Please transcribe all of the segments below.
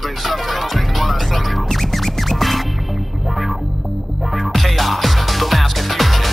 bring something. Think what I say. chaos, no mass confusion.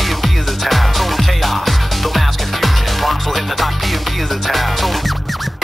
EPMD is a town, total chaos, no mass confusion. Bronx will hit the top, EPMD is a town, total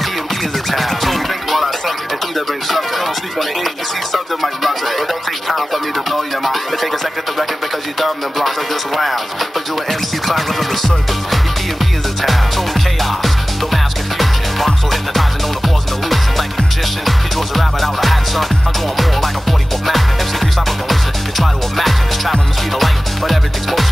EPMD is a town. So think what I say and to bring something. Don't sleep on the edge. You see something might blunt it. Don't take time for me to blow your mind. It take a second to reckon because you dumb and blind. So this rounds. But you an MC climbing on the circus. Your EPMD is a town.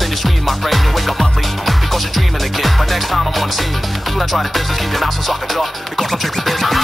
Then you scream, my friend, you wake up monthly. Because you're dreaming again. But next time I'm on the scene, do not try to distance, keep your mouth so sucker jaw. Because I'm strictly business.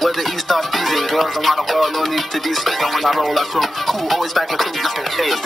Where the starts teasing. Girls around the world, no need to be scared. When I roll, I feel cool, always back with two just in case.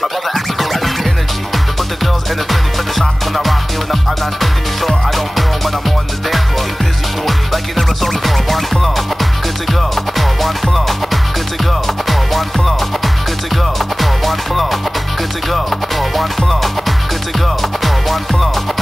My brother acts cool, I got the energy. To put the girls in the city, put the shop when I rock you enough. I'm not thinking sure I don't know when I'm on the dance floor. Get busy boy, like you never saw before. One flow, good to go. For one flow, good to go. For one flow, good to go. For one flow, good to go. For one flow, good to go. For one flow,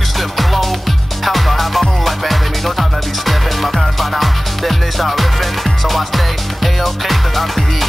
You slip flow. Hell no, have my whole life ahead of me. No time to be sniffing. My parents find out, then they start riffing. So I stay A-OK, cause I'm the E.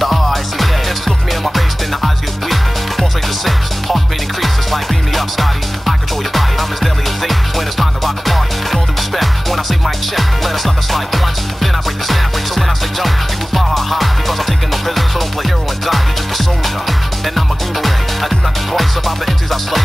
The R-I-C-K. Just look me in my face, then the eyes get weak. Pulse rate descends, heart rate increases. Like beam me up, Scotty. I control your body. I'm as deadly as Zayt when it's time to rock a party. In all due respect, when I say mic check, let a sucker slide once, then I break the snap rate. So when I say jump, you will fire high because I'm taking no prisoners. So don't play hero and die. You're just a soldier, and I'm a green. I do not think twice about the MCs I slay.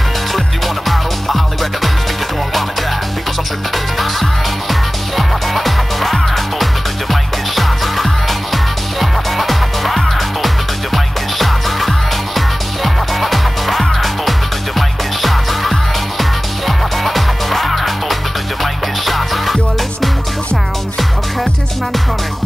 Man Connect.